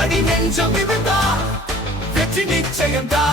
அடி நெஞ்சம் இருந்தா வெற்றி நிச்சயம்தா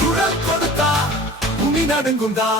குரல் கொடுத்தா உமி நடுங்கும்தா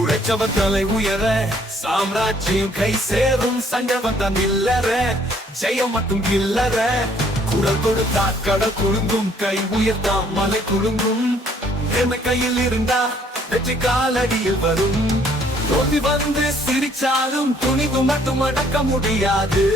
உழைச்சவன் தலை உயர சாம்ராஜ்யம் கை சேரும். சண்டவன் தான் இல்லற ஜெயம் மட்டும் இல்லற. குரல் கொடுத்தா கடல் குழுங்கும் கை உயர்த்தா மலை குலுங்கும். என்ன கையில் இருந்தா வெற்றி காலடியில் வரும். தோல்வி வந்து சிரிச்சாலும் துணிவு மட்டும் அடக்க முடியாது.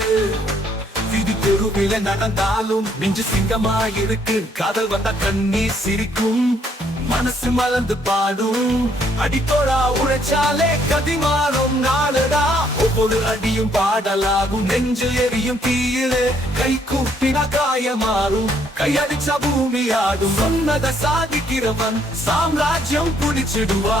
விதி தெருவில நடந்தாலும் நெஞ்சு சிங்கமா இருக்கு காதல் வந்தா கண்ணீர் சிரிக்கும். மனசு மலர்ந்து பாடும். அடித்தோடா உழைச்சாலே கதி மாறும் நாளுடா. ஒவ்வொரு அடியும் பாடலாகும். நெஞ்சு எரியும் தீயிலே. கை கூப்பினா காய மாறும் கையடிச்சா பூமி ஆடும். சொன்னதை சாதிக்கிறவன் சாம்ராஜ்யம் புடிச்சிடுவா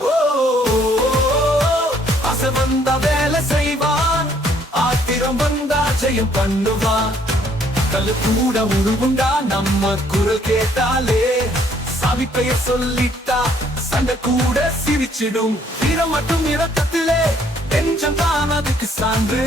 ஓ காரியம் பண்ணுவா. பண்ணுவான் கல்லு கூட உருவுண்டா நம்ம குரல் கேட்டாலே. சாமி பெயர் சொல்லிட்டா சண்டை கூட சிரிச்சிடும். வீரம் மட்டும் இரத்தத்திலே நெஞ்சம் தான் அதுக்கு சான்று.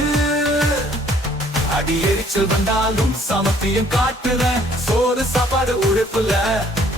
அடி எரிச்சல் வந்தாலும் சமத்தையும் காட்டுல சோறு சாப்பாடு உழைப்புல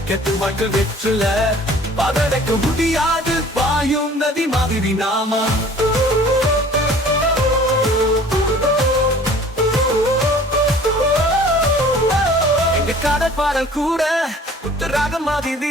கெட்டு வாழ்க்கை வெற்றுல. பதடைக்க முடியாது பாயும் நதி மாதிரி நாமா. எங்க கடற்பாடல் கூட உத்தராக மாதிரி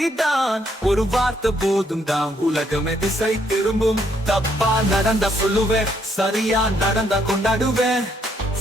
ஒரு வார்த்தை போதும் தான் உலகமே திசை திரும்பும். தப்பா நடந்தா சொல்லுவேன் சரியா நடந்தா கொண்டாடுவேன்.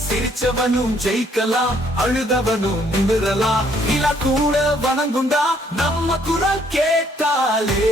சிரிச்சவனும் ஜெயிக்கலாம் அழுதவனும் நிமிரலாம். இல கூட வணங்குண்டா நம்ம குரல் கேட்டாலே.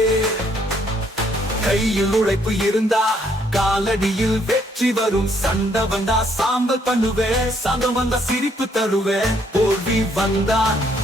கையில் உழைப்பு இருந்தா காலடியில் வெற்றி வரும். சண்டை வந்தா சாம்பல் பண்ணுவேன் சங்கம் வந்தா சிரிப்பு தருவேன் தோல்வி வந்தா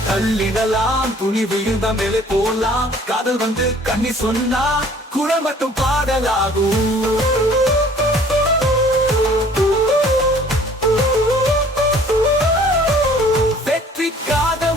தள்ளிடலாம். துணிவு இருந்தா மேலே போலாம் காதல் வந்து கண்ணி சொன்னா குரல் மட்டும் பாடலாகும்.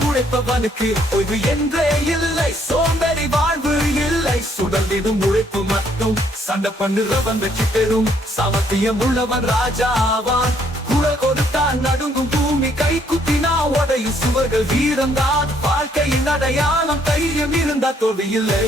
உழைப்பவனுக்கு ஓய்வு என்றே இல்லை. சோம்பேறி வாழ்வு இல்லை. சுடர்ந்திடும் உழைப்பு மட்டும் சண்டை பண்ணுறவன் வெற்றி பெறும். சாமர்த்தியம் உள்ளவன் ராஜாவான். குரல் கொடுத்தான் நடுங்கும் பூமி கை குத்தினா உடையும் சுவர்கள் வீரம்தான். வாழ்க்கையின் அடையாளம் தைரியம் இருந்தா தோல்வி இல்லை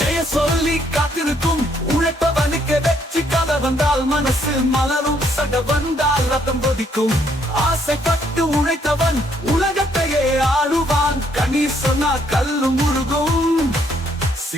ஜெய சொல்லி காத்திருக்கும். உழைப்பவனுக்கு வெற்றி கதை வந்தால் மனசு மலரும். சண்டை வந்தால் ரத்தம் கொதிக்கும். ஆசைப்பட்டு உழைத்தவன் உலகத்தையே ஆளுவான். கண்ணீர் சொன்னா கல்லும்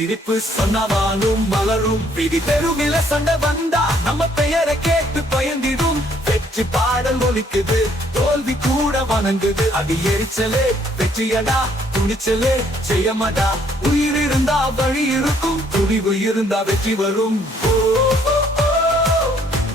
சிரிப்பு சொன்னவானும் மலரும். விதி தெருவில சண்டை வந்தா நம்ம பெயரை கேட்டு பயந்திடும். வெற்றி பாடல் ஒலிக்குது தோல்வி கூட வணங்குது. அது எரிச்சலே வெற்றியடா துணிச்சலே செய்யமாடா உயிர் இருந்தா வழி இருக்கும் துணிவு இருந்தா வெற்றி வரும். ஓ,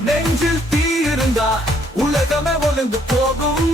நெஞ்சில் தீ இருந்தா உலகமே ஒழுங்கு போகும்.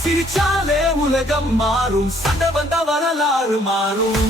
சிரிச்சாலே உலகம் மாறும் சண்டை வந்தா வரலாறு மாறும்.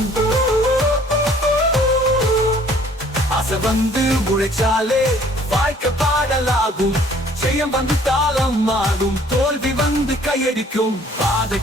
ஆசை வந்து உழைச்சாலே வாழ்க்கை பாடலாகும். ஜெயம் வந்து தாளம் மாறும் தோல்வி வந்து கையடிக்கும். பாதை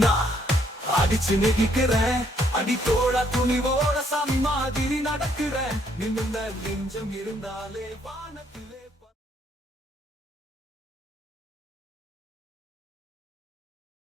தான் அடிச்சு நெகிக்கிறேன். அடி தோழா துணிவோட சாமி மாதிரி நடக்கிறேன். நிமிர்ந்த நெஞ்சம் இருந்தாலே வானத்திலே